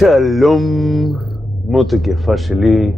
שלום, מותק יפה שלי,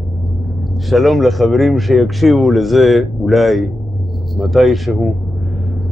שלום לחברים שיקשיבו לזה אולי מתישהו.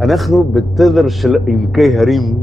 אנחנו בתדר של עמקי הרים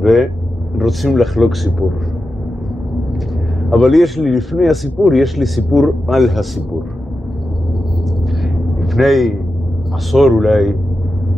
ורוצים לחלוק סיפור. אבל יש לי, לפני הסיפור, יש לי סיפור על הסיפור. לפני עשור אולי,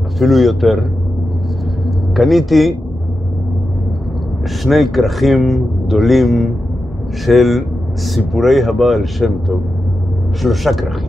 אפילו יותר, קניתי שני כרכים גדולים של סיפורי הבעל שם טוב, שלושה כרכים,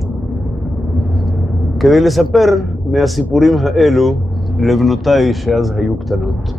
כדי לספר מהסיפורים האלו לבנותיי שאז היו קטנות.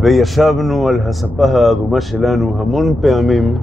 וישבנו על הספה האדומה שלנו המון פעמים,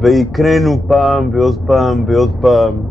והקראנו פעם ועוד פעם ועוד פעם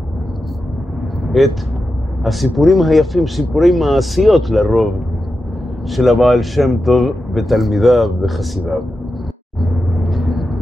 את הסיפורים היפים, סיפורי מעשיות לרוב, של הבעל שם טוב ותלמידיו וחסידיו.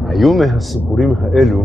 היו מהסיפורים האלו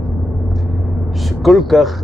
שכל כך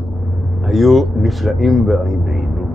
היו נפלאים בעינינו,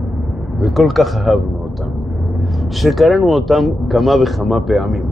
וכל כך אהבנו אותם, שקראנו אותם כמה וכמה פעמים.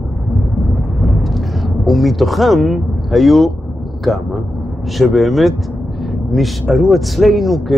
ומתוכם היו כמה שבאמת נשארו אצלנו כ,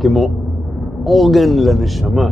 כמו אורגן לנשמה,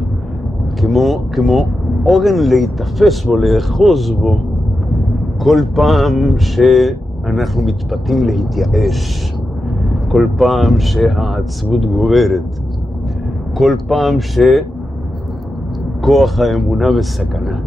כמו, כמו אורגן להיתפס בו, לאחוז בו, כל פעם שאנחנו מתפתים להתייאש, כל פעם שהעצבות גוברת, כל פעם שכוח האמונה בסכנה.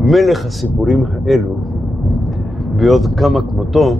מלך הסיפורים האלו, ועוד כמה כמותו,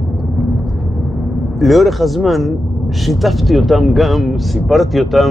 לאורך הזמן שיתפתי אותם גם, סיפרתי אותם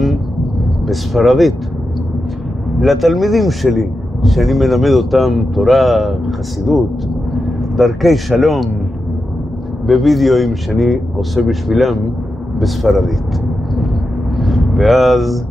בספרדית. לתלמידים שלי, שאני מלמד אותם תורה, חסידות, דרכי שלום, בווידאוים שאני עושה בשבילם בספרדית. ואז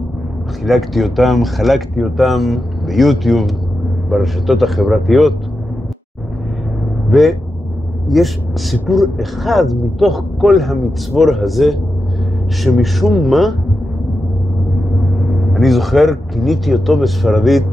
חילקתי אותם, חלקתי אותם ביוטיוב, ברשתות החברתיות, ויש סיפור אחד מתוך כל המצבור הזה, שמשום מה אני זוכר, כיניתי אותו בספרדית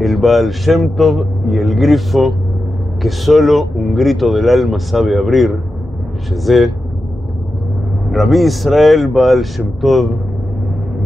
אל בעל שם טוב y el grifo que solo un grito del שזה רבי ישראל בעל שם טוב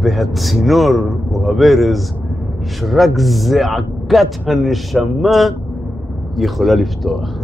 והצינור או הברז שרק זעקת הנשמה יכולה לפתוח.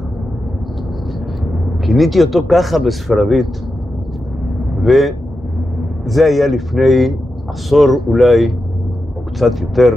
כיניתי אותו ככה בספרדית, וזה היה לפני עשור אולי, או קצת יותר,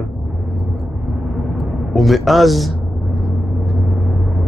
ומאז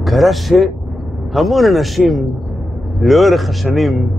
קרה שהמון אנשים לאורך השנים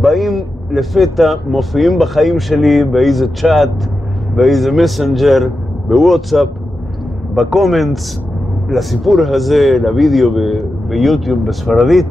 באים לפתע, מופיעים בחיים שלי באיזה צ'אט, באיזה מסנג'ר, בוואטסאפ, בקומנטס, לסיפור הזה, לוידאו ביוטיוב בספרדית,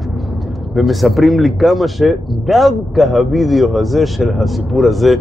ומספרים לי כמה שדווקא הוידאו הזה של הסיפור הזה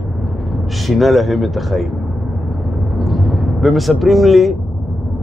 שינה להם את החיים. ומספרים לי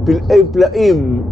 פלאי פלאים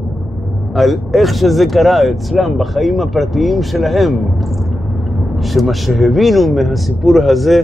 על איך שזה קרה אצלם בחיים הפרטיים שלהם, שמה שהבינו מהסיפור הזה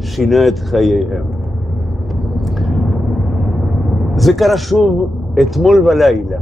שינה את חייהם. זה קרה שוב אתמול בלילה.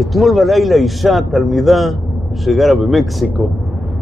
אתמול בלילה אישה, תלמידה שגרה במקסיקו,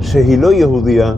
שהיא לא יהודייה,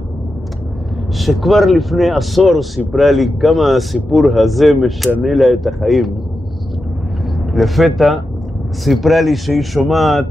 שכבר לפני עשור סיפרה לי כמה הסיפור הזה משנה לה את החיים. לפתע סיפרה לי שהיא שומעת,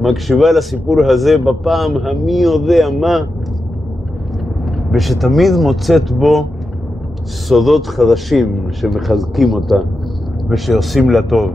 מקשיבה לסיפור הזה בפעם המי יודע מה, ושתמיד מוצאת בו סודות חדשים שמחזקים אותה ושעושים לה טוב.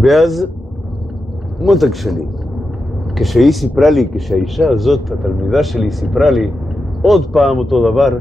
ואז מותק שלי, כשהיא סיפרה לי, כשהאישה הזאת, התלמידה שלי, סיפרה לי עוד פעם אותו דבר,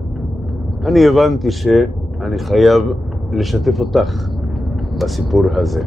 אני הבנתי שאני חייב לשתף אותך בסיפור הזה.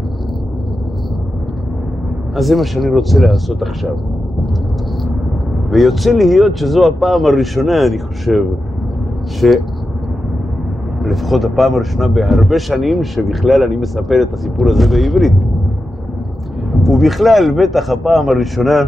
אז זה מה שאני רוצה לעשות עכשיו. ויוצא להיות שזו הפעם הראשונה, אני חושב, שלפחות הפעם הראשונה בהרבה שנים, שבכלל אני מספר את הסיפור הזה בעברית. ובכלל, בטח הפעם הראשונה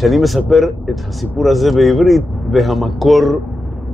שאני מספר את הסיפור הזה בעברית, והמקור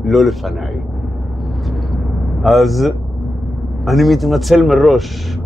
לא לפניי. אז אני מתנצל מראש,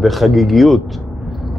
בחגיגיות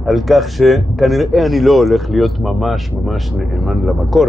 על כך שכנראה אני לא הולך להיות ממש ממש נאמן למקור.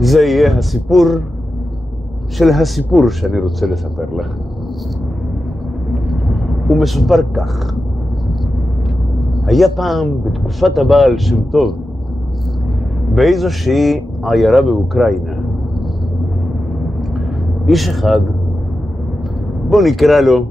זה יהיה הסיפור של הסיפור שאני רוצה לספר לך. הוא מסופר כך: היה פעם, בתקופת הבעל שם טוב, באיזושהי עיירה באוקראינה, איש אחד, בוא נקרא לו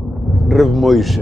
רב מוישה.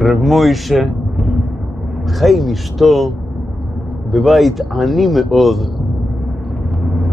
רב מוישה חי עם אשתו בבית עני מאוד.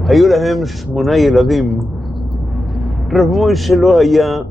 היו להם שמונה ילדים. רב מוישה לא היה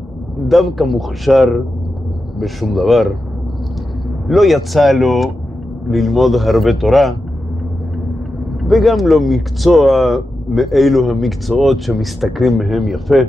דווקא מוכשר בשום דבר. לא יצא לו ללמוד הרבה תורה, וגם לא מקצוע מאלו המקצועות שמשתכרים מהם יפה.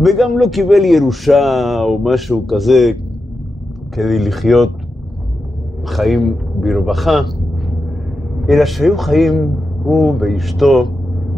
וגם לא קיבל ירושה או משהו כזה כדי לחיות חיים ברווחה, אלא שהיו חיים, הוא ואשתו,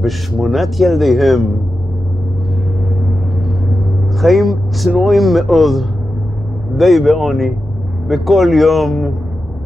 בשמונת ילדיהם, חיים צנועים מאוד, די בעוני, וכל יום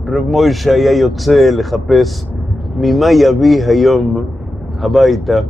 רב מוישה היה יוצא לחפש ממה יביא היום הביתה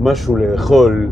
משהו לאכול,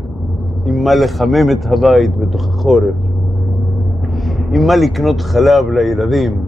עם מה לחמם את הבית בתוך החורף, עם מה לקנות חלב לילדים,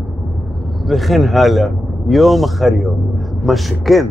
וכן הלאה, יום אחר יום. מה שכן,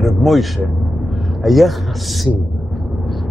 רב מוישה היה חסיד,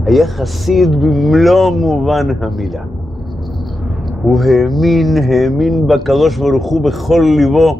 היה חסיד במלוא מובן המילה. הוא האמין, האמין בקדוש ברוך הוא בכל ליבו,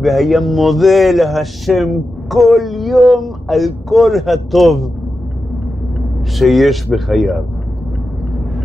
והיה מודה להשם כל יום על כל הטוב שיש בחייו.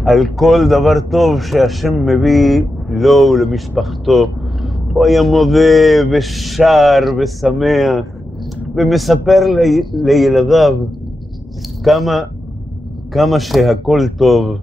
על כל דבר טוב שהשם מביא לו ולמשפחתו. הוא היה מודה ושר ושמח ומספר לי, לילדיו כמה, כמה שהכל טוב,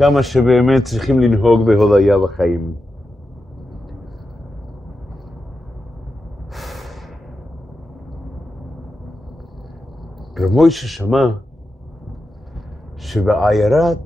כמה שבאמת צריכים לנהוג בהודיה בחיים. רב מוישה שמע שבעיירת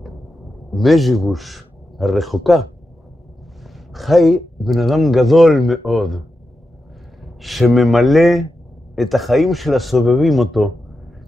מז'יבוש הרחוקה חי בן אדם גדול מאוד, שממלא את החיים של הסובבים אותו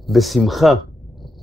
בשמחה,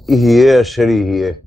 יהיה אשר יהיה.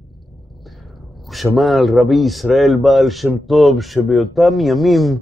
הוא שמע על רבי ישראל בעל שם טוב, שבאותם ימים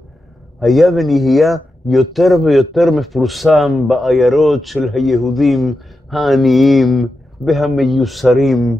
היה ונהיה יותר ויותר מפורסם בעיירות של היהודים העניים והמיוסרים,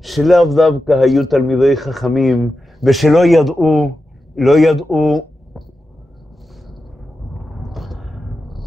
שלאו דווקא היו תלמידי חכמים, ושלא ידעו, לא ידעו.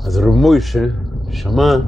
אז רב מוישה שמע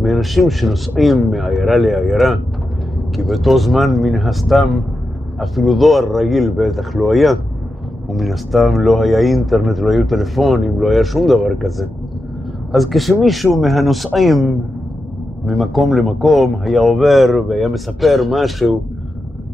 מאנשים שנוסעים מעיירה לעיירה, כי באותו זמן מן הסתם אפילו דואר רגיל בטח לא היה, ומן הסתם לא היה אינטרנט, לא היו טלפונים, לא היה שום דבר כזה. אז כשמישהו מהנוסעים ממקום למקום היה עובר והיה מספר משהו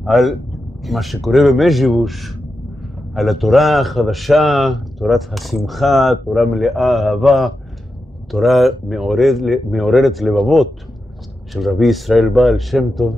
על מה שקורה במז'יבוש, על התורה החדשה, תורת השמחה, תורה מלאה אהבה, תורה מעוררת, מעוררת לבבות של רבי ישראל בעל שם טוב.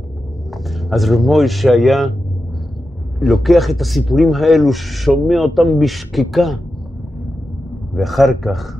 אז רב מוישה היה לוקח את הסיפורים האלו, שומע אותם בשקיקה, ואחר כך,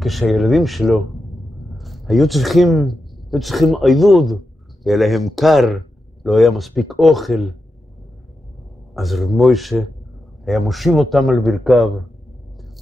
כשהילדים שלו היו צריכים, היו צריכים עידוד, היה להם קר, לא היה מספיק אוכל, אז רב מוישה היה מושיב אותם על ברכיו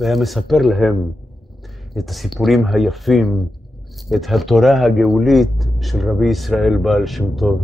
והיה מספר להם את הסיפורים היפים, את התורה הגאולית של רבי ישראל בעל שם טוב.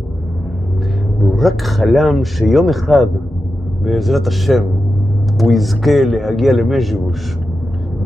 והוא רק חלם שיום אחד, בעזרת השם, הוא יזכה להגיע למז'יבוש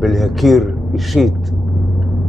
ולהכיר אישית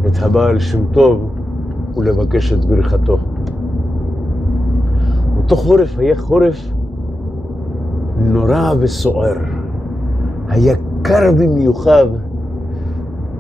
את הבעל שם טוב ולבקש את ברכתו. אותו חורף היה חורף נורא וסוער. היה קר במיוחד.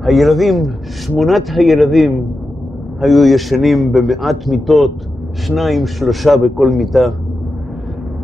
הילדים, שמונת הילדים, היו ישנים במעט מיטות, שניים, שלושה בכל מיטה,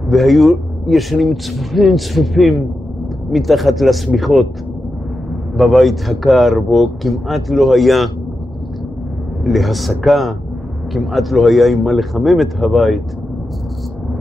והיו ישנים צפופים צפופים מתחת לשמיכות בבית הקר, בו כמעט לא היה להסקה, כמעט לא היה עם מה לחמם את הבית.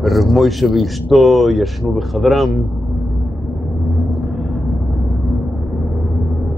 רב מוישה ואשתו ישנו בחדרם,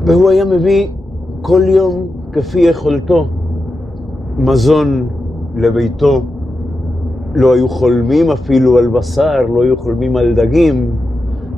והוא היה מביא כל יום כפי יכולתו מזון לביתו. לא היו חולמים אפילו על בשר, לא היו חולמים על דגים.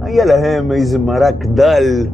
היה להם איזה מרק דל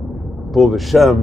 פה ושם.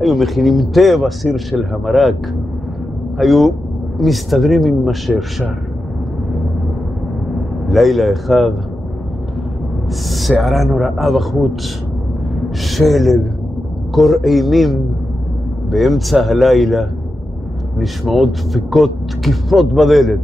היו מכינים תה בסיר של המרק. היו מסתדרים עם מה שאפשר. לילה אחד, סערה נוראה בחוץ, שלג, קור אימים, באמצע הלילה נשמעות דפיקות תקיפות בדלת.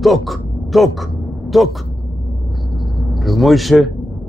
טוק, טוק, טוק. ומוישה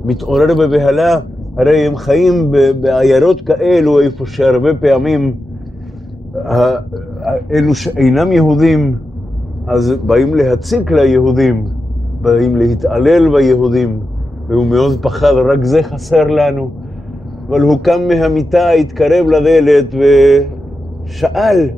מתעורר בבהלה, הרי הם חיים בעיירות כאלו, איפה שהרבה פעמים אלו שאינם יהודים, אז באים להציק ליהודים, באים להתעלל ביהודים, והוא מאוד פחד, רק זה חסר לנו. אבל הוא קם מהמיטה, התקרב לדלת ושאל,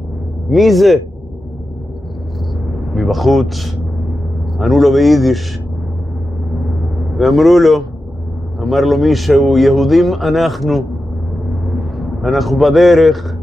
מי זה? מבחוץ ענו לו ביידיש, ואמרו לו, אמר לו מישהו, יהודים אנחנו, אנחנו בדרך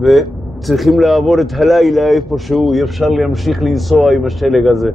וצריכים לעבור את הלילה איפשהו, אי אפשר להמשיך לנסוע עם השלג הזה.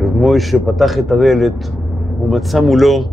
רב מוישה פתח את הדלת ומצא מולו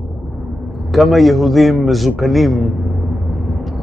כמה יהודים מזוקנים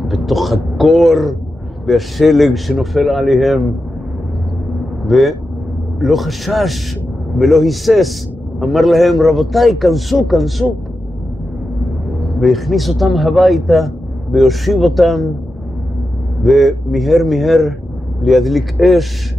בתוך הקור והשלג שנופל עליהם, ולא חשש ולא היסס, אמר להם, רבותיי, כנסו, כנסו. והכניס אותם הביתה והושיב אותם, ומיהר מיהר להדליק אש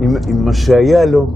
עם, עם מה שהיה לו.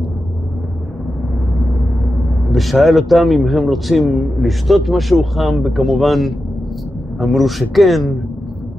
ושאל אותם אם הם רוצים לשתות משהו חם, וכמובן אמרו שכן,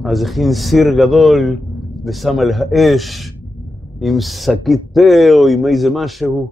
אז הכין סיר גדול ושם על האש עם שקית תה או עם איזה משהו.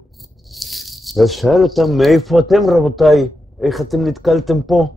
ואז שאל אותם, מאיפה אתם רבותיי? איך אתם נתקלתם פה?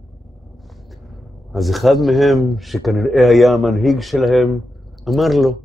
אז אחד מהם, שכנראה היה המנהיג שלהם, אמר לו,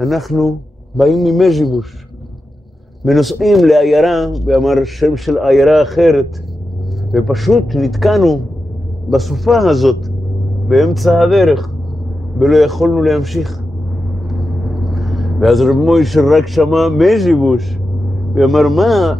אנחנו באים ממז'יבוש. ונוסעים לעיירה, ואמר שם של עיירה אחרת, ופשוט נתקענו בסופה הזאת, באמצע הדרך, ולא יכולנו להמשיך. ואז רב מוישה רק שמע מז'יבוש, ואמר, מה,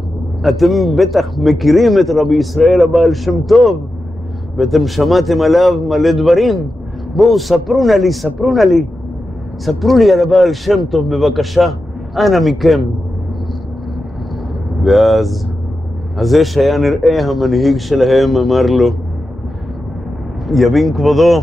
אתם בטח מכירים את רבי ישראל הבעל שם טוב, ואתם שמעתם עליו מלא דברים. בואו, ספרו נא לי, ספרו נא לי. ספרו לי על הבעל שם טוב, בבקשה, אנא מכם. ואז הזה שהיה נראה המנהיג שלהם אמר לו, יבין כבודו,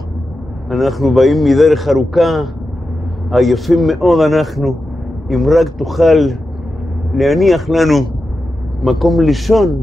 אנחנו באים מדרך ארוכה, עייפים מאוד אנחנו, אם רק תוכל להניח לנו מקום לישון,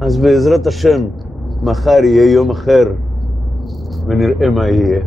אז בעזרת השם, מחר יהיה יום אחר, ונראה מה יהיה.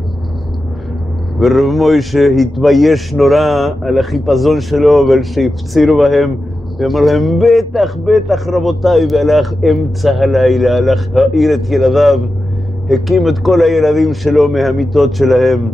ורב מוישה התבייש נורא על החיפזון שלו ועל שהפצירו בהם, ואמר להם, בטח, בטח, רבותיי, והלך אמצע הלילה, הלך להעיר את ילדיו, הקים את כל הילדים שלו מהמיטות שלהם,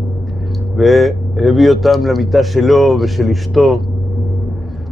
והביא אותם למיטה שלו ושל אשתו,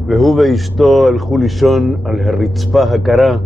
והוא ואשתו הלכו לישון על הרצפה הקרה,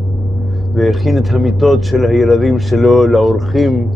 והכין את המיטות של הילדים שלו לאורחים,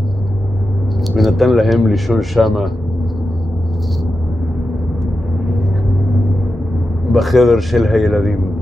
ונתן להם לישון שמה. בחדר של הילדים.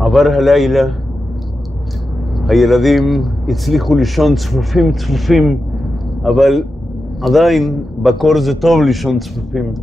עבר הלילה, הילדים הצליחו לישון צפופים צפופים, אבל עדיין בקור זה טוב לישון צפופים.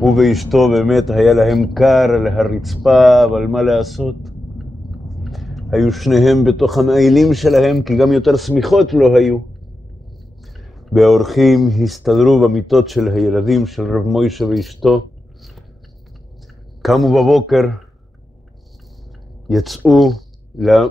הוא ואשתו באמת היה להם קר על הרצפה, אבל מה לעשות? היו שניהם בתוך המעילים שלהם, כי גם יותר שמיכות לא היו. והאורחים הסתדרו במיטות של הילדים של רב מוישה ואשתו. קמו בבוקר, יצאו,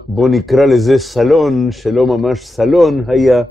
בואו נקרא לזה סלון, שלא ממש סלון היה,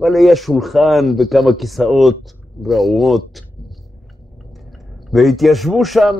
אבל היה שולחן וכמה כיסאות רעומות, והתיישבו שם,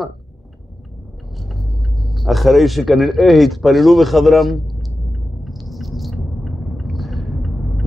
אחרי שכנראה התפללו בחדרם.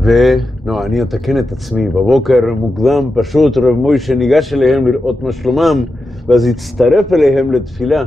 ולא, אני אתקן את עצמי, בבוקר מוקדם פשוט רב מוישה ניגש אליהם לראות מה שלומם, ואז הצטרף אליהם לתפילה.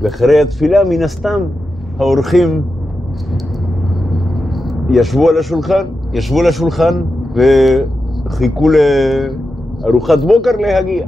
ואחרי התפילה, מן הסתם, האורחים ישבו על השולחן, ישבו על השולחן וחיכו לארוחת בוקר להגיע.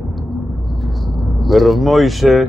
ורב מוישה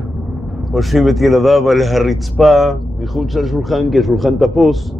הושיב את ילדיו על הרצפה מחוץ לשולחן, כי השולחן תפוס,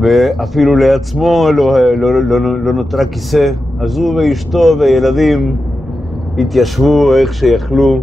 ואפילו לעצמו לא, לא, לא, לא, נותרה כיסא. אז הוא ואשתו והילדים התיישבו איך שיכלו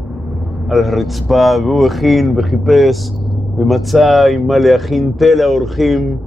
על הרצפה, והוא הכין וחיפש ומצא עם מה להכין תה לאורחים,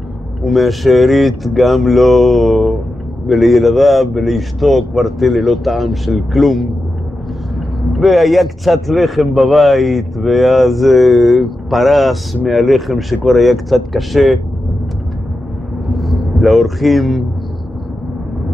ומהשארית גם לו ולילדיו ולאשתו כבר תה ללא טעם של כלום. והיה קצת לחם בבית, ואז אה, פרס מהלחם שכבר היה קצת קשה לאורחים,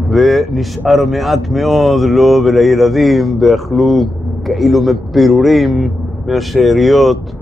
ונשאר מעט מאוד לו ולילדים, ואכלו כאילו מפירורים מהשאריות.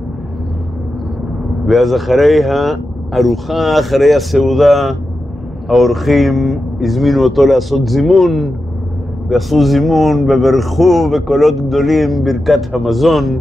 ואז אחרי הארוחה, אחרי הסעודה, האורחים הזמינו אותו לעשות זימון, ועשו זימון וברכו בקולות גדולים ברכת המזון.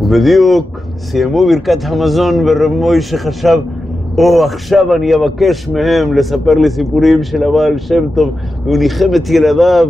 ובדיוק סיימו ברכת המזון ורב מוישה חשב, או, oh, עכשיו אני אבקש מהם לספר לי סיפורים של הבעל שם טוב, והוא ניחם את ילדיו.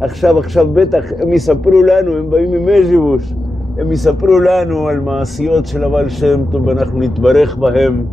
עכשיו, עכשיו בטח הם יספרו לנו, הם באים ממז'יבוש, הם יספרו לנו על מעשיות של הבעל שם טוב ואנחנו נתברך בהם.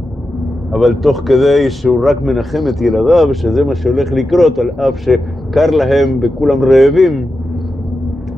אבל תוך כדי שהוא רק מנחם את ילדיו, שזה מה שהולך לקרות, על אף שקר להם וכולם רעבים,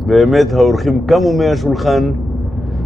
באמת האורחים קמו מהשולחן,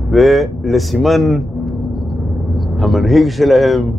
ולסימן המנהיג שלהם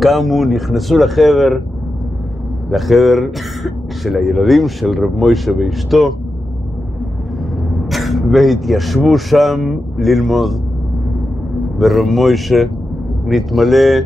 קמו, נכנסו לחבר, לחבר של הילדים של רב מוישה ואשתו, והתיישבו שם ללמוד. ורב מוישה נתמלא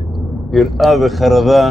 יראה וחרדה,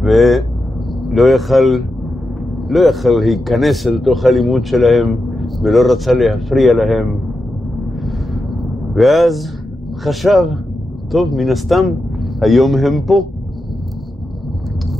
ולא יכל, לא יכל להיכנס אל תוך הלימוד שלהם, ולא רצה להפריע להם. ואז חשב, טוב, מן הסתם, היום הם פה.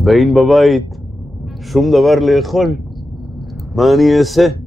באים בבית, שום דבר לאכול, מה אני אעשה?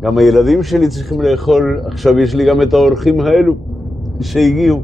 גם הילדים שלי צריכים לאכול, עכשיו יש לי גם את האורחים האלו שהגיעו.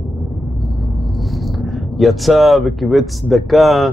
יצא וקיבץ צדקה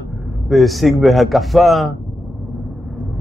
והשיג בהקפה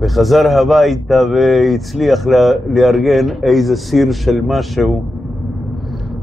וחזר הביתה והצליח לארגן איזה סיר של משהו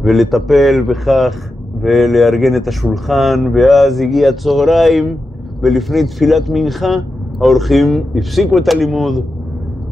ולטפל בכך ולארגן את השולחן ואז הגיע צהריים ולפני תפילת מנחה האורחים הפסיקו את הלימוד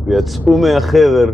ויצאו מהחדר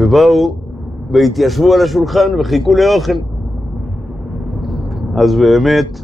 ובאו והתיישבו על השולחן וחיכו לאוכל. אז באמת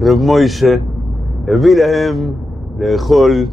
רב מוישה הביא להם לאכול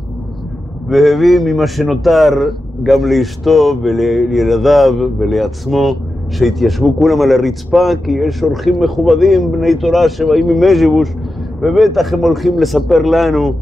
והביא ממה שנותר גם לאשתו ולילדיו ולעצמו שהתיישבו כולם על הרצפה כי יש אורחים מכובדים, בני תורה שבאים ממז'יבוש ובטח הם הולכים לספר לנו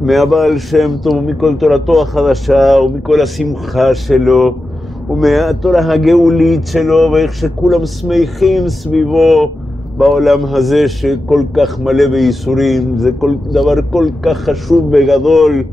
מהבעל שם טוב ומכל תורתו החדשה ומכל השמחה שלו ומהתורה הגאולית שלו ואיך שכולם שמחים סביבו בעולם הזה שכל כך מלא בייסורים, זה כל, דבר כל כך חשוב וגדול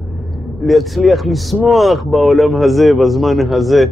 להצליח לשמוח בעולם הזה, בזמן הזה.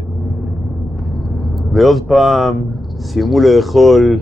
ועוד פעם סיימו לאכול,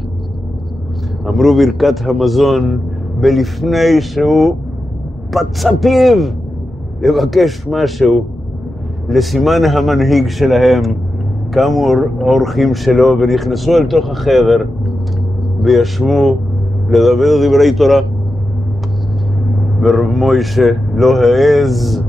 אמרו ברכת המזון, ולפני שהוא פצע פיו לבקש משהו, לסימן המנהיג שלהם, קמו האורחים שלו ונכנסו אל תוך החדר. וישבו לדבר דברי תורה. ורב מוישה לא העז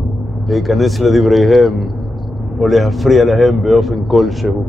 להיכנס לדבריהם או להפריע להם באופן כלשהו.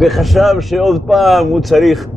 וחשב שעוד פעם הוא צריך,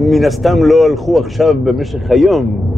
מן הסתם לא הלכו עכשיו במשך היום,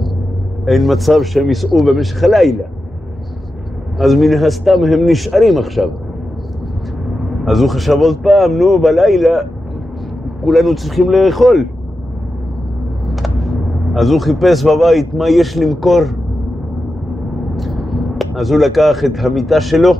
אין מצב שהם ייסעו במשך הלילה. אז מן הסתם הם נשארים עכשיו. אז הוא חשב עוד פעם, נו, בלילה כולנו צריכים לאכול. אז הוא חיפש בבית מה יש למכור. אז הוא לקח את המיטה שלו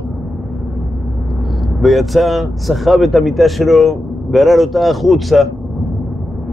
ויצא, סחב את המיטה שלו, גרר אותה החוצה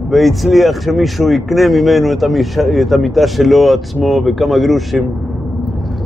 והצליח שמישהו יקנה ממנו את, המש... את המיטה שלו עצמו וכמה גרושים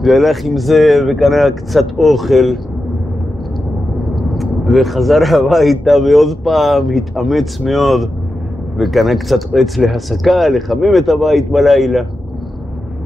והלך עם זה וקנה קצת אוכל וחזר הביתה ועוד פעם התאמץ מאוד וקנה קצת עץ להסקה, לחמם את הבית בלילה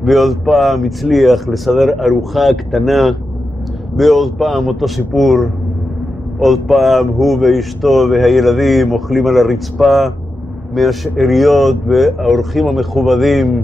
ועוד פעם הצליח לסדר ארוחה קטנה ועוד פעם אותו סיפור עוד פעם הוא ואשתו והילדים אוכלים על הרצפה מהשאריות והאורחים המכובדים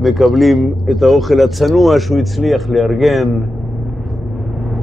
מקבלים את האוכל הצנוע שהוא הצליח לארגן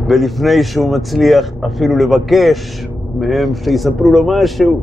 ולפני שהוא מצליח אפילו לבקש מהם שיספרו לו משהו,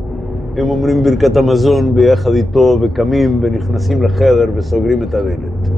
הם אומרים ברכת המזון ביחד איתו וקמים ונכנסים לחדר וסוגרים את הדלת.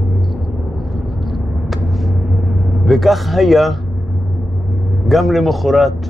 וכך היה גם למחרת.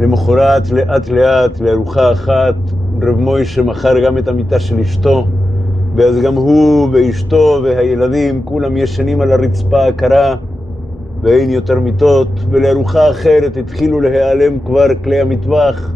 למחרת, לאט לאט, לארוחה אחת, רב מוישה מכר גם את המיטה של אשתו, ואז גם הוא ואשתו והילדים, כולם ישנים על הרצפה הקרה, ואין יותר מיטות, ולארוחה אחרת התחילו להיעלם כבר כלי המטבח,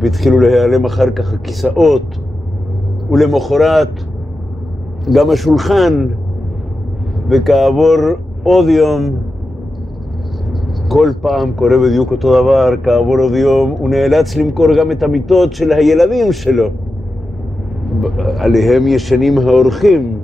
והתחילו להיעלם אחר כך הכיסאות, ולמחרת גם השולחן, וכעבור עוד יום כל פעם קורה בדיוק אותו דבר, כעבור עוד יום הוא נאלץ למכור גם את המיטות של הילדים שלו. עליהם ישנים האורחים.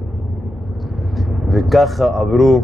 וככה עברו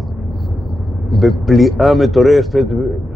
בפליאה מטורפת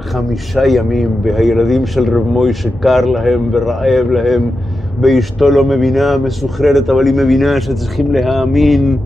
חמישה ימים, והילדים של רב מוישה קר להם ורעב להם, ואשתו לא מבינה, מסוחררת, אבל היא מבינה שצריכים להאמין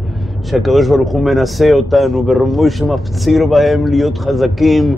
שהקדוש ברוך הוא מנסה אותנו, ורב מוישה מפציר בהם להיות חזקים.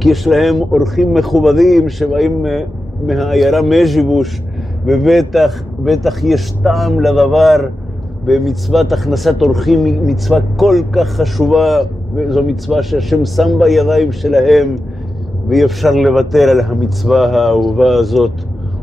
כי יש להם אורחים מכובדים שבאים מהעיירה מז'יבוש, ובטח, בטח יש טעם לדבר במצוות הכנסת אורחים, מצווה כל כך חשובה, וזו מצווה שהשם שם בידיים שלהם, ואי אפשר לוותר על המצווה האהובה הזאת.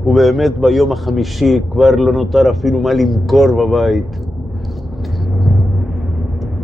ובאמת ביום החמישי כבר לא נותר אפילו מה למכור בבית.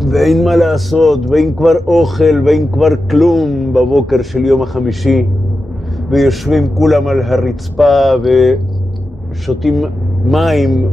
ואין מה לעשות, ואין כבר אוכל, ואין כבר כלום בבוקר של יום החמישי, ויושבים כולם על הרצפה ושותים מים,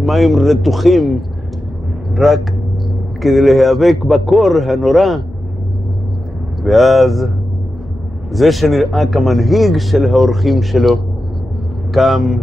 מים רתוחים, רק כדי להיאבק בקור הנורא. ואז זה שנראה כמנהיג של האורחים שלו, קם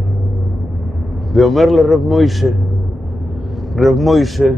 ואומר לרב מוישה, רב מוישה,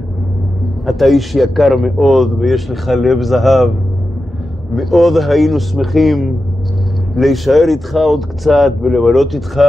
אתה איש יקר מאוד ויש לך לב זהב. מאוד היינו שמחים להישאר איתך עוד קצת ולבלות איתך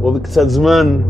עוד קצת זמן,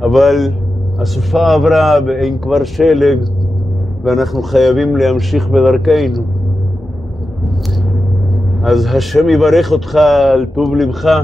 אבל הסופה עברה ואין כבר שלג ואנחנו חייבים להמשיך בדרכנו. אז השם יברך אותך על טוב לבך,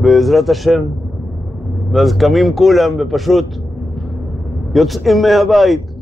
בעזרת השם. ואז קמים כולם ופשוט יוצאים מהבית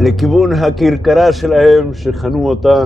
לכיוון הכרכרה שלהם שחנו אותה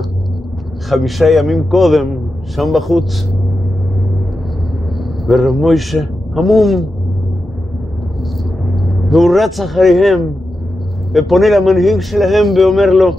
חמישה ימים קודם, שם בחוץ. ורב מוישה המום, והוא רץ אחריהם ופונה למנהיג שלהם ואומר לו,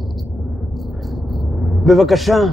בבקשה,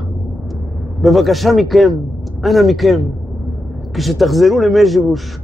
בבקשה מכם, אנא מכם, כשתחזרו למז'יבוש,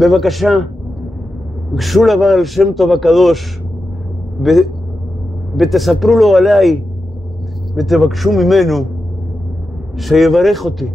בבקשה, גשו לבעל שם טוב הקדוש ו... ותספרו לו עליי ותבקשו ממנו שיברך אותי,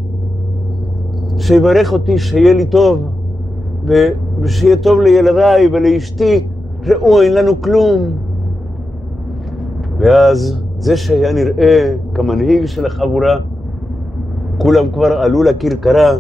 שיברך אותי, שיהיה לי טוב ו... ושיהיה טוב לילדיי ולאשתי, ראו, אין לנו כלום. ואז זה שהיה נראה כמנהיג של החבורה, כולם כבר עלו לכרכרה,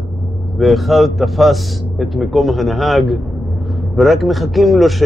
ואחד תפס את מקום הנהג, ורק מחכים לו ש...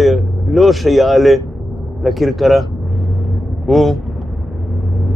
לא שיעלה לכרכרה. הוא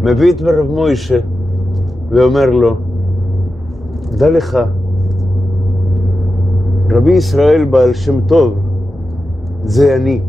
מביא את רב מוישה ואומר לו, דע לך, רבי ישראל בעל שם טוב, זה אני.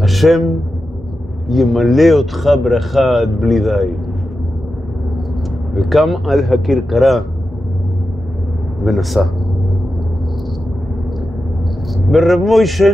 השם ימלא אותך ברכה עד בלי די. וקם על הכרכרה ונסע. ורב מוישה,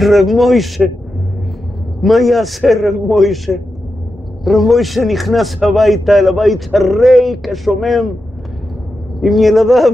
רב מוישה, מה יעשה רב מוישה? רב מוישה נכנס הביתה, אל הבית הריק, השומם, עם ילדיו,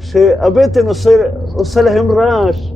שהבטן עושה, עושה להם רעש.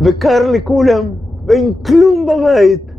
וקר לכולם, ואין כלום בבית.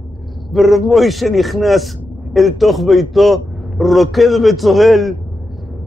ורב מוישה נכנס אל תוך ביתו, רוקד וצוהל,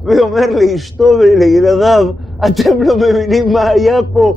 ואומר לאשתו ולילדיו, אתם לא מבינים מה היה פה.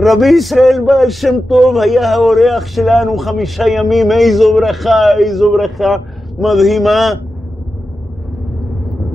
רבי ישראל בעל שם טוב היה האורח שלנו חמישה ימים, איזו ברכה, איזו ברכה מדהימה.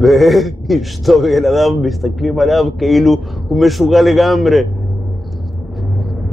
ואשתו וילדיו מסתכלים עליו כאילו הוא משוגע לגמרי.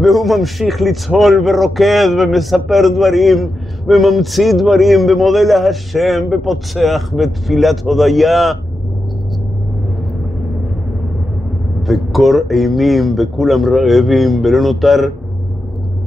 והוא ממשיך לצהול ורוקד ומספר דברים וממציא דברים ומודה להשם ופוצח בתפילת הודיה. וקור אימים וכולם רעבים ולא נותר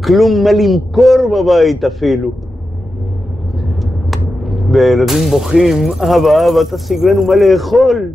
כלום מה למכור בבית אפילו. וילדים בוכים, אבא, אבא, תשיג לנו מה לאכול.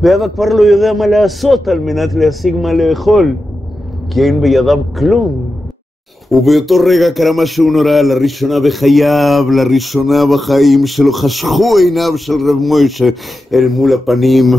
ואבא כבר לא יודע מה לעשות על מנת להשיג מה לאכול, כי אין בידיו כלום. ובאותו רגע קרה משהו נורא, לראשונה בחייו, לראשונה בחיים שלו, חשכו עיניו של רב מוישה אל מול הפנים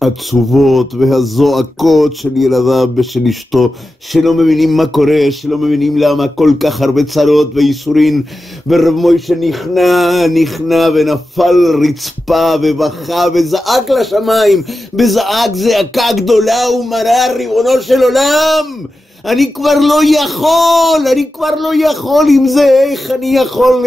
העצובות והזועקות של ילדיו ושל אשתו, שלא מבינים מה קורה, שלא מבינים למה כל כך הרבה צרות וייסורים, ורב מוישה נכנע, נכנע ונפל רצפה ובכה וזעק לשמיים, וזעק זעקה גדולה ומרה, ריבונו של עולם! אני כבר לא יכול, אני כבר לא יכול עם זה, איך אני יכול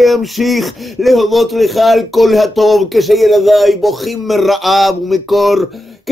להמשיך להודות לך על כל הטוב כשילדיי בוכים מרעב ומקור,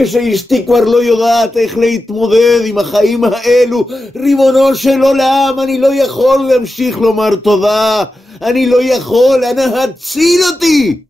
כשאשתי כבר לא יודעת איך להתמודד עם החיים האלו, ריבונו של עולם, אני לא יכול להמשיך לומר תודה, אני לא יכול, אנא הציל אותי!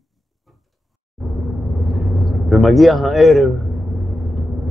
ומגיע הערב,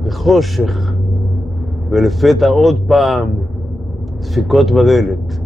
בחושך, ולפתע עוד פעם דפיקות בדלת.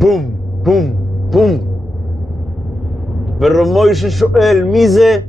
פום, פום, פום. ורב מוישה שואל, מי זה?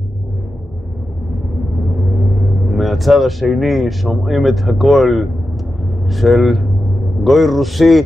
מהצד השני שומעים את הקול של גוי רוסי,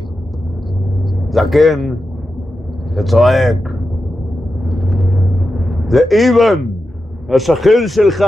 זקן, וצועק. זה איוון, השכן שלך.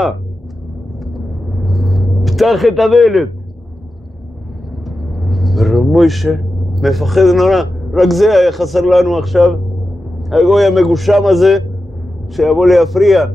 פתח את הדלת. ורב מוישה מפחד נורא, רק זה היה חסר לנו עכשיו, הגוי המגושם הזה, שיבוא להפריע.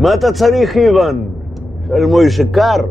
מה אתה צריך, איוון? שאל מוישה, קר.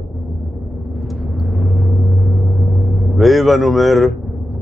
ואיוון אומר,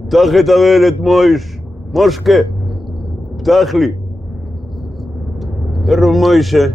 פתח את הדלת, מויש, מושקה, פתח לי. ורב מוישה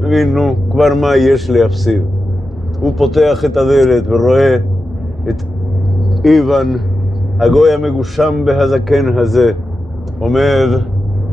מבין, נו, כבר מה יש להפסיד. הוא פותח את הדלת ורואה את איוון, הגוי המגושם והזקן הזה, עומד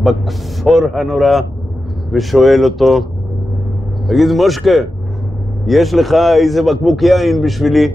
בכפור הנורא ושואל אותו, תגיד, מושקה, יש לך איזה בקבוק יין בשבילי?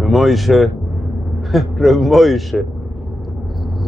ומוישה, רב מוישה,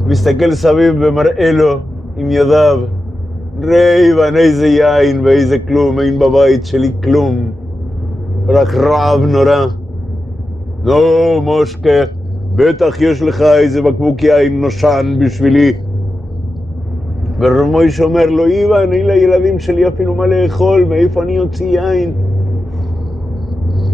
מסתכל סביב ומראה לו עם ידיו, איוון איזה יין ואיזה כלום, אין בבית שלי כלום, רק רעב נורא. נו, מושקה, בטח יש לך איזה בקבוק יין נושן בשבילי. ורב מוישה אומר לו, איוון, אין לילדים שלי אפילו מה לאכול, מאיפה אני אוציא יין?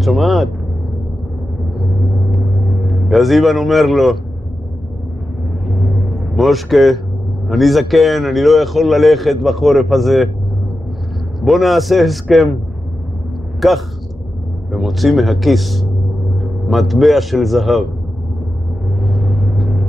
שומעת? ואז איוון אומר לו, מושקה, אני זקן, אני לא יכול ללכת בחורף הזה. בוא נעשה הסכם. קח, ומוציא מהכיס מטבע של זהב,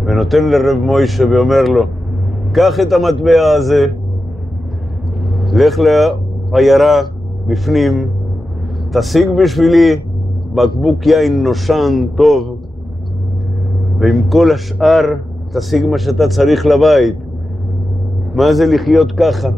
ונותן לרב מוישה ואומר לו, קח את המטבע הזה, לך לעיירה בפנים, תשיג בשבילי בקבוק יין נושן טוב, ועם כל השאר תשיג מה שאתה צריך לבית. מה זה לחיות ככה?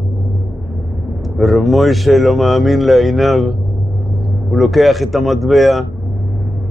ורב מוישה לא מאמין לעיניו, הוא לוקח את המטבע,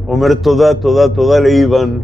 אומר תודה, תודה, תודה לאיוון,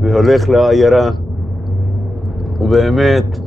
והולך לעיירה. ובאמת,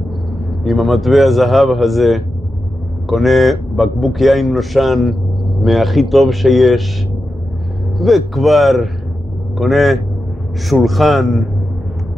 עם המטבע הזהב הזה, קונה בקבוק יין נושן מהכי טוב שיש, וכבר קונה שולחן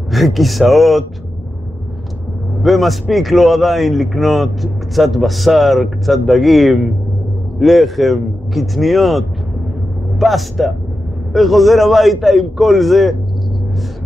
וכיסאות, ומספיק לו עדיין לקנות קצת בשר, קצת דגים, לחם, קטניות, פסטה, וחוזר הביתה עם כל זה,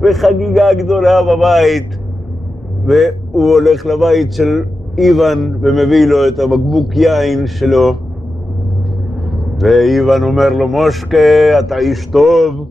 וחגיגה גדולה בבית. והוא הולך לבית של איוון ומביא לו את הבקבוק יין שלו. ואיוון אומר לו, מושקה, אתה איש טוב.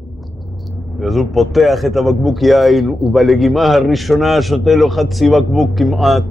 ואז הוא פותח את הבקבוק יין, ובלגימה הראשונה שותה לו חצי בקבוק כמעט.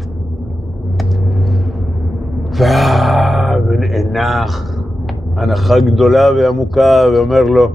ונאנח הנחה גדולה ועמוקה, ואומר לו,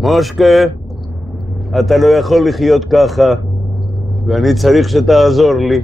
מושקה, אתה לא יכול לחיות ככה, ואני צריך שתעזור לי.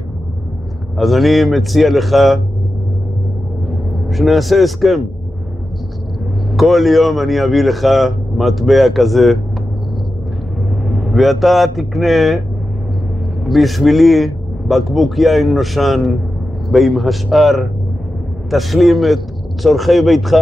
אז אני מציע לך שנעשה הסכם. כל יום אני אביא לך מטבע כזה, ואתה תקנה בשבילי בקבוק יין נושן, ועם השאר תשלים את צורכי ביתך.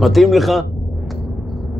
מתאים לך?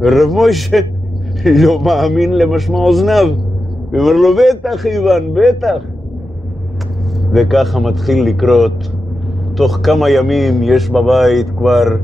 רב מוישה לא מאמין למשמע אוזניו. הוא אומר לו, בטח, איוון, בטח. וככה מתחיל לקרות. תוך כמה ימים יש בבית כבר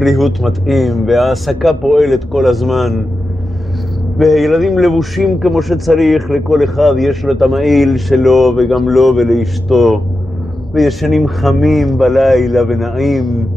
ריהוט מתאים, וההעסקה פועלת כל הזמן. והילדים לבושים כמו שצריך, לכל אחד יש לו את המעיל שלו, וגם לו ולאשתו. וישנים חמים בלילה ונעים,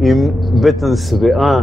עם בטן שבעה.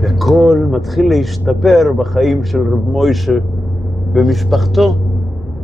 והכל מתחיל להשתפר בחיים של רב מוישה ומשפחתו.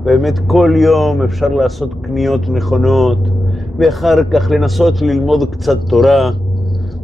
באמת כל יום אפשר לעשות קניות נכונות, ואחר כך לנסות ללמוד קצת תורה,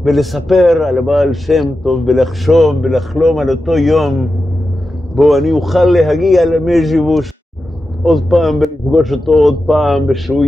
ולספר על הבעל שם טוב, ולחשוב ולחלום על אותו יום בו אני אוכל להגיע למז'יבוש עוד פעם, ולפגוש אותו עוד פעם, ושהוא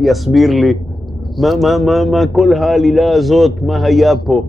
יסביר לי מה, מה, מה, מה כל העלילה הזאת, מה היה פה.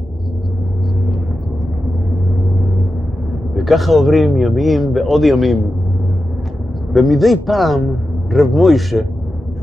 וככה עוברים ימים ועוד ימים. ומדי פעם רב מוישה,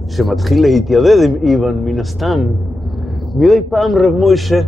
שמתחיל להתיידד עם איוון מן הסתם, מדי פעם רב מוישה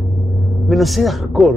מנסה לחקור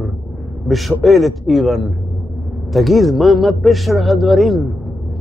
ושואל את איוון, תגיד, מה, מה פשר הדברים?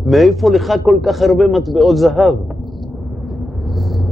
מאיפה לך כל כך הרבה מטבעות זהב?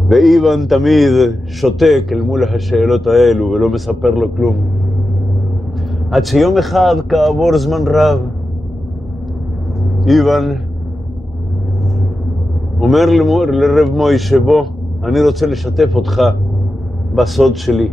ואיוון תמיד שותק אל מול השאלות האלו ולא מספר לו כלום. עד שיום אחד, כעבור זמן רב, איוון אומר לרב מוישה, בוא, אני רוצה לשתף אותך בסוד שלי.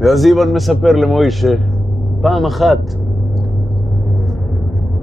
ואז איוון מספר למוישה, פעם אחת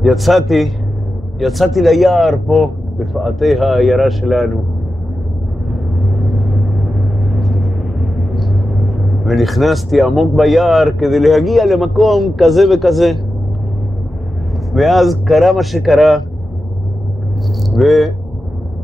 יצאתי, יצאתי ליער פה, בפאתי העיירה שלנו. ונכנסתי עמוק ביער כדי להגיע למקום כזה וכזה. ואז קרה מה שקרה,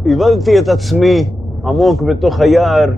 ואיבדתי את עצמי עמוק בתוך היער,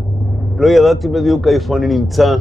לא ידעתי בדיוק איפה אני נמצא,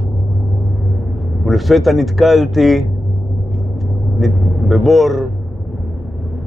ולפתע נתקלתי בבור,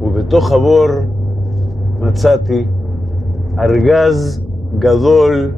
ובתוך הבור מצאתי ארגז גדול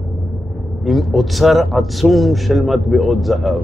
עם אוצר עצום של מטבעות זהב.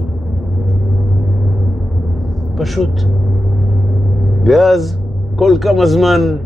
פשוט. ואז כל כמה זמן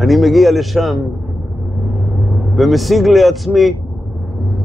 אני מגיע לשם ומשיג לעצמי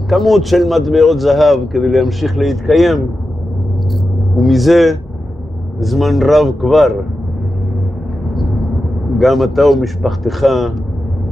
כמות של מטבעות זהב כדי להמשיך להתקיים, ומזה זמן רב כבר. גם אתה ומשפחתך,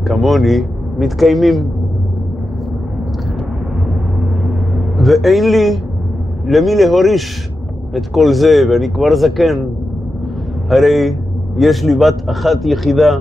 כמוני, מתקיימים. ואין לי למי להוריש את כל זה, ואני כבר זקן. הרי יש לי בת אחת יחידה,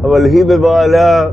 אבל היא ובעלה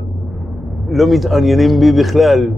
לא מתעניינים בי בכלל,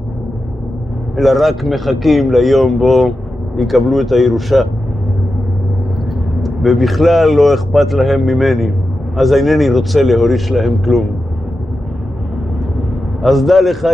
אלא רק מחכים ליום בו יקבלו את הירושה. ובכלל לא אכפת להם ממני, אז אינני רוצה להוריש להם כלום. אז דע לך,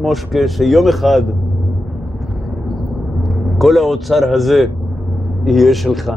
מושקה, שיום אחד כל האוצר הזה יהיה שלך.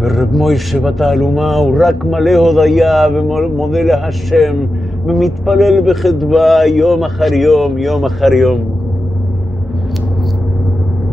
ורב מוישה בתעלומה הוא רק מלא הודיה ומודה להשם ומתפלל בחדווה יום אחר יום, יום אחר יום.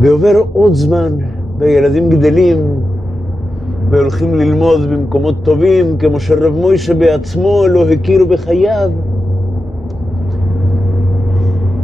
ועובר עוד זמן, והילדים גדלים והולכים ללמוד במקומות טובים, כמו שרב מוישה בעצמו לא הכיר בחייו.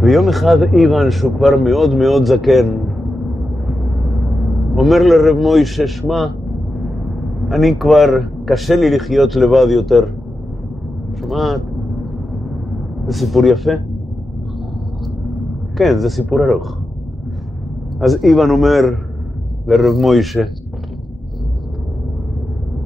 ויום אחד איוון, שהוא כבר מאוד מאוד זקן, אומר לרב מוישה, שמע, אני כבר, קשה לי לחיות לבד יותר. שומעת? זה סיפור יפה. כן, זה סיפור ארוך. אז איוון אומר לרב מוישה,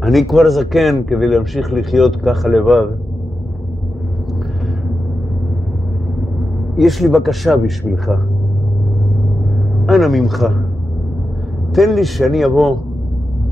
אני כבר זקן כדי להמשיך לחיות ככה לבד. יש לי בקשה בשבילך. אנא ממך, תן לי שאני אבוא.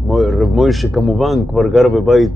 רב מוישה כמובן כבר גר בבית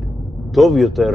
טוב יותר,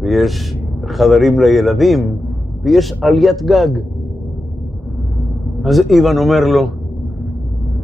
ויש חדרים לילדים, ויש עליית גג. אז איוון אומר לו,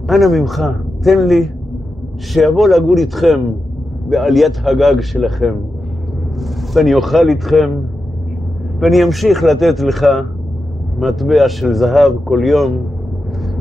אנא ממך, תן לי שיבוא לגור איתכם בעליית הגג שלכם, ואני אוכל איתכם, ואני אמשיך לתת לך מטבע של זהב כל יום,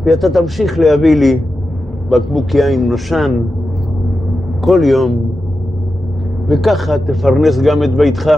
ואתה תמשיך להביא לי בקבוק יין נושן כל יום, וככה תפרנס גם את ביתך.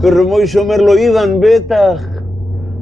ורב מוישה אומר לו, איוון, בטח,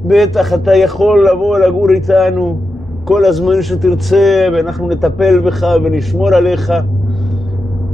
בטח אתה יכול לבוא לגור איתנו כל הזמן שתרצה, ואנחנו נטפל בך ונשמור עליך.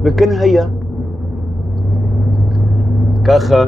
וכן היה. ככה,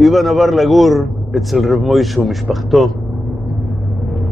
איוון עבר לגור אצל רב מוישה ומשפחתו,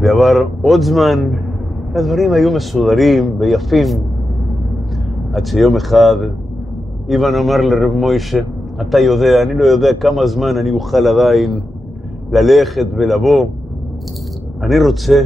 ועבר עוד זמן, הדברים היו מסודרים ויפים, עד שיום אחד איוון אמר לרב מוישה, אתה יודע, אני לא יודע כמה זמן אני אוכל עדיין ללכת ולבוא. אני רוצה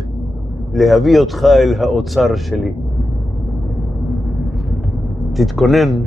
להביא אותך אל האוצר שלי. תתכונן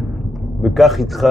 וקח איתך,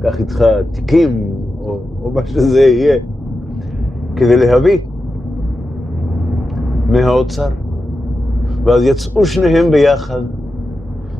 קח איתך תיקים, או, או מה שזה יהיה, כדי להביא מהאוצר. ואז יצאו שניהם ביחד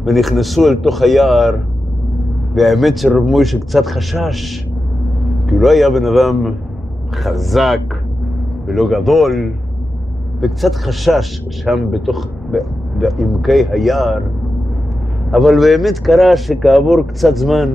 ונכנסו אל תוך היער, והאמת שרב מוישה קצת חשש, כי הוא לא היה בן אדם חזק ולא גדול, וקצת חשש שם בתוך, בעמקי היער. אבל באמת קרה שכעבור קצת זמן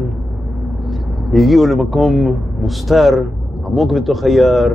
הגיעו למקום מוסתר, עמוק בתוך היער,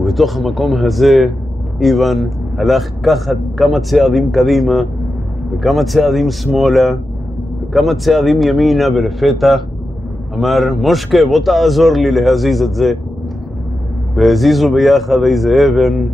ובתוך המקום הזה איוון הלך ככה כמה צעדים קדימה וכמה צעדים שמאלה וכמה צעדים ימינה, ולפתע אמר, מושקה, בוא תעזור לי להזיז את זה. והזיזו ביחד איזה אבן,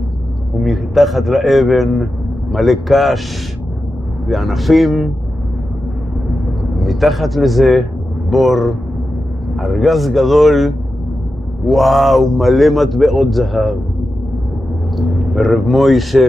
ומתחת לאבן מלא קש וענפים, מתחת לזה בור, ארגז גדול, וואו, מלא מטבעות זהב. ורב מוישה,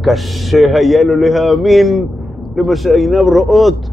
קשה היה לו להאמין למה שעיניו רואות.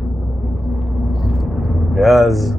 ואז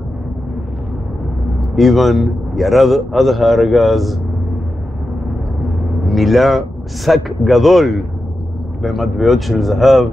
איוון ירד עד הארגז, מילא שק גדול במטבעות של זהב,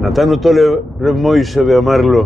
נתן אותו לרב מוישה ואמר לו,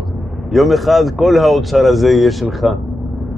יום אחד כל האוצר הזה יהיה שלך,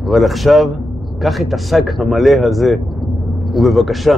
אבל עכשיו קח את השק המלא הזה, ובבקשה,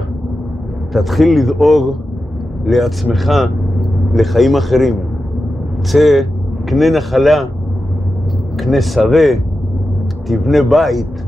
תתחיל לדאוג לעצמך לחיים אחרים. צא, קנה נחלה, קנה שדה, תבנה בית.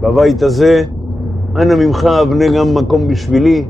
בבית הזה, אנא ממך אבנה גם מקום בשבילי,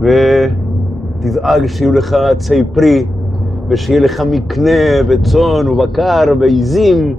ותדאג שיהיו לך עצי פרי, ושיהיה לך מקנה וצאן ובקר ועיזים,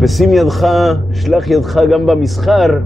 ושים ידך, שלח ידך גם במסחר,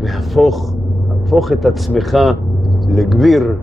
והפוך, הפוך את עצמך לגביר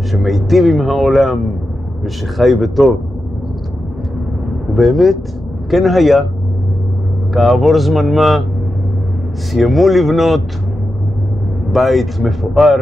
שמיטיב עם העולם ושחי בטוב. ובאמת, כן היה. כעבור זמן מה, סיימו לבנות בית מפואר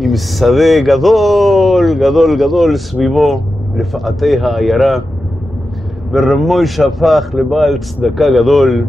עם שדה גדול, גדול, גדול סביבו, לפאתי העיירה, ורב מוישה הפך לבעל צדקה גדול,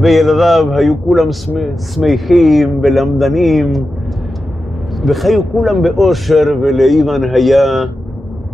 וילדיו היו כולם שמחים ולמדנים, וחיו כולם באושר, ולאיוון היה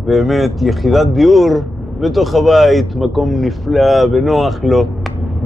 באמת יחידת דיור בתוך הבית, מקום נפלא ונוח לו,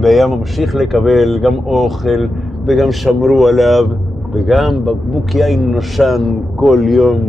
והיה ממשיך לקבל גם אוכל, וגם שמרו עליו, וגם בקבוק יין נושן כל יום,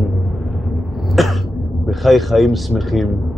וחי חיים שמחים.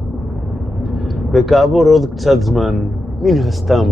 וכעבור עוד קצת זמן, מן הסתם,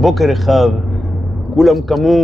בוקר אחד כולם קמו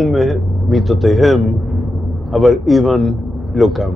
ממיטותיהם, אבל איוון לא קם.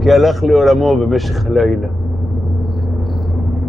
כי הלך לעולמו במשך הלילה.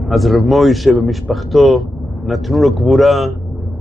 אז רב מוישה ומשפחתו נתנו לו קבורה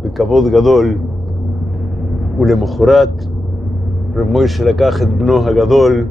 בכבוד גדול, ולמחרת רב מוישה לקח את בנו הגדול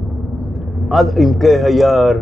עד עמקי היער,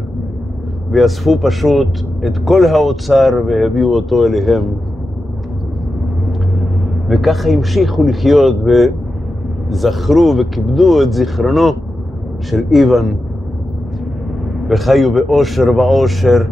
ואספו פשוט את כל האוצר והביאו אותו אליהם. וככה המשיכו לחיות וזכרו וכיבדו את זיכרונו של איוון, וחיו באושר ועושר,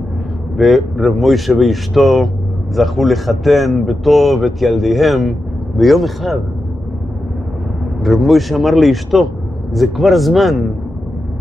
ורב מוישה ואשתו זכו לחתן בטוב את ילדיהם ביום אחד. רב מוישה אמר לאשתו, זה כבר זמן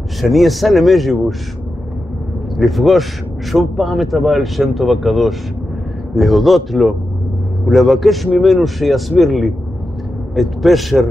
שאני אסע למז'יבוש, לפגוש שוב פעם את הבעל שם טוב הקדוש, להודות לו ולבקש ממנו שיסביר לי את פשר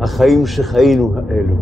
החיים שחיינו האלו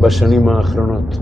בשנים האחרונות.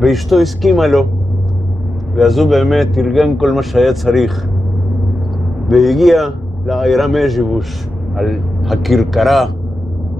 ואשתו הסכימה לו, ואז הוא באמת ארגן כל מה שהיה צריך, והגיע לעיירה מז'יבוש על הכרכרה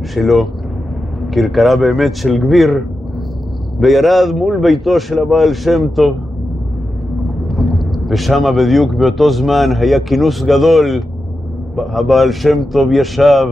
שלו, כרכרה באמת של גביר, וירד מול ביתו של הבעל שם טוב. ושם בדיוק באותו זמן היה כינוס גדול, הבעל שם טוב ישב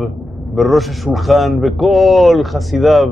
בראש השולחן וכל חסידיו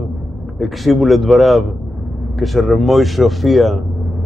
הקשיבו לדבריו כשרב מוישה הופיע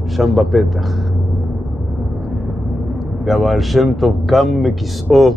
שם בפתח. והבעל שם טוב קם מכיסאו,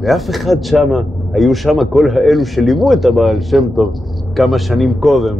ואף אחד שמה, היו שמה כל האלו שליוו את הבעל שם טוב כמה שנים קודם,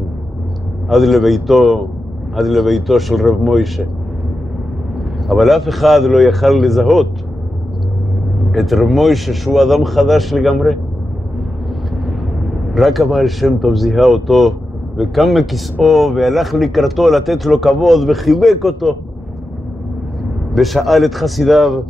עד לביתו, עד לביתו של רב מוישה. אבל אף אחד לא יכל לזהות את רב מוישה שהוא אדם חדש לגמרי. רק הבעל שם טוב זיהה אותו וקם מכיסאו והלך לקראתו לתת לו כבוד וחיבק אותו ושאל את חסידיו,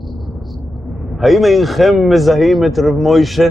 האם אינכם מזהים את רב מוישה?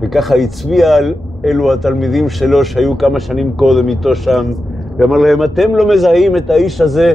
וככה הצביע על אלו התלמידים שלו שהיו כמה שנים קודם איתו שם, ואמר להם, אתם לא מזהים את האיש הזה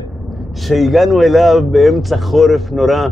שהגענו אליו באמצע חורף נורא,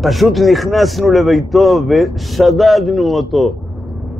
ופשוט נכנסנו לביתו ושדדנו אותו.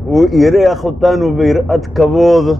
הוא אירח אותנו ביראת כבוד,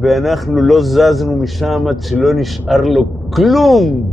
ואנחנו לא זזנו משם עד שלא נשאר לו כלום,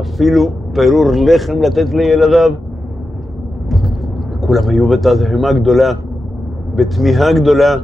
אפילו פירור לחם לתת לילדיו. כולם היו בתדהמה גדולה, בתמיהה גדולה,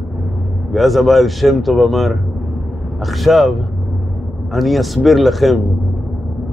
ואז הבעל שם טוב אמר, עכשיו אני אסביר לכם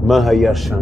מה היה שם.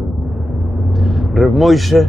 רב מוישה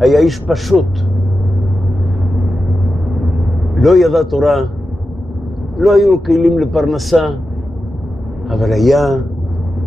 היה איש פשוט, לא ידע תורה, לא היו לו כלים לפרנסה, אבל היה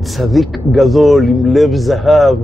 צדיק גדול עם לב זהב,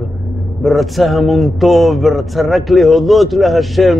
ורצה המון טוב, ורצה רק להודות להשם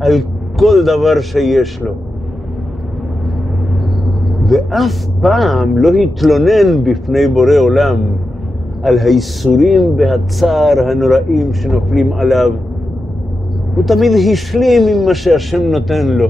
על כל דבר שיש לו. ואף פעם לא התלונן בפני בורא עולם על הייסורים והצער הנוראים שנופלים עליו. הוא תמיד השלים עם מה שהשם נותן לו.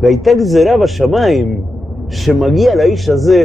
והייתה גזירה בשמיים שמגיע לאיש הזה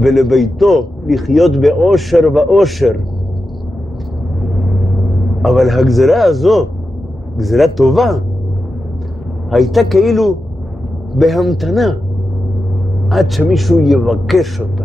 ולביתו לחיות באושר ואושר. אבל הגזירה הזו, גזירה טובה, הייתה כאילו בהמתנה עד שמישהו יבקש אותה,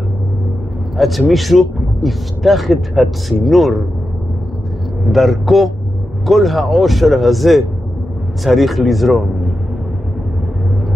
עד שמישהו יפתח את הצינור. דרכו כל העושר הזה צריך לזרום.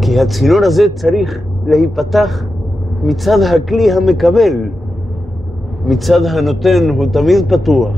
כי הצינור הזה צריך להיפתח מצד הכלי המקבל, מצד הנותן הוא תמיד פתוח.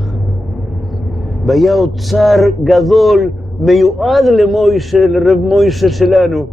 והיה אוצר גדול מיועד למוישה, לרב מוישה שלנו,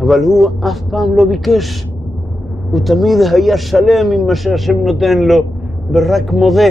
אבל הוא אף פעם לא ביקש, הוא תמיד היה שלם עם מה שהשם נותן לו, ורק מודה.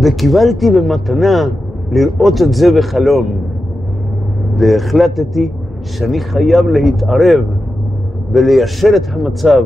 וקיבלתי במתנה לראות את זה בחלום, והחלטתי שאני חייב להתערב וליישר את המצב,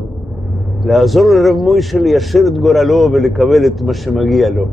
לעזור לרב מוישה ליישר את גורלו ולקבל את מה שמגיע לו.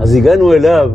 אז הגענו אליו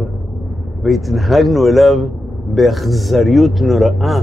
והתנהגנו אליו באכזריות נוראה.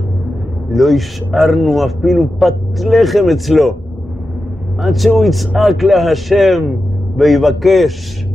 לא השארנו אפילו פת לחם אצלו. עד שהוא יצעק להשם ויבקש,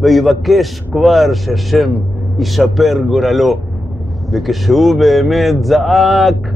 ויבקש כבר שהשם ישפר גורלו. וכשהוא באמת זעק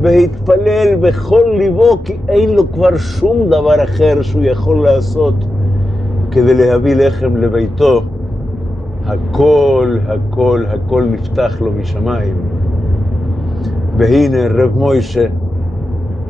והתפלל בכל ליבו, כי אין לו כבר שום דבר אחר שהוא יכול לעשות כדי להביא לחם לביתו, הכל, הכל, הכל נפתח לו משמיים. והנה רב מוישה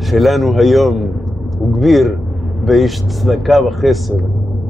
שלנו היום הוא גביר ואיש צדקה וחסר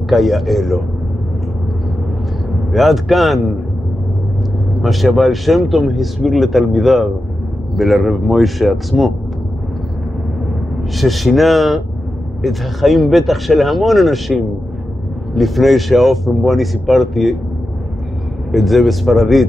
כיאה לו. ועד כאן מה שהבעל שם טוב הסביר לתלמידיו ולרב מוישה עצמו, ששינה את החיים בטח של המון אנשים לפני שהאופן בו אני סיפרתי את זה בספרדית,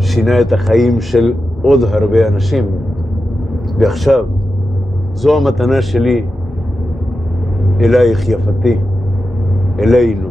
שינה את החיים של עוד הרבה אנשים. ועכשיו, זו המתנה שלי אלייך יפתי, אלינו,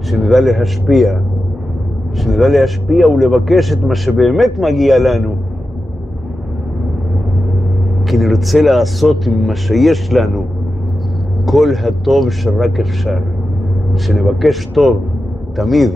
שנדע להשפיע, שנדע להשפיע ולבקש את מה שבאמת מגיע לנו, כי נרצה לעשות עם מה שיש לנו כל הטוב שרק אפשר, שנבקש טוב תמיד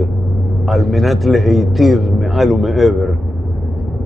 על מנת להיטיב מעל ומעבר,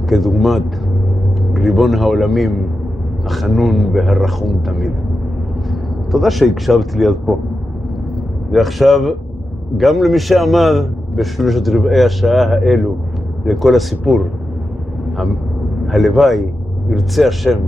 כדוגמת ריבון העולמים החנון והרחום תמיד. תודה שהקשבת לי עד פה. ועכשיו, גם למי שעמד בשלושת רבעי השעה האלו לכל הסיפור, הלוואי, ירצה השם,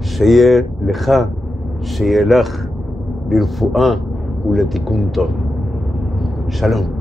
שיהיה לך, שיהיה לך, לרפואה ולתיקון טוב. שלום.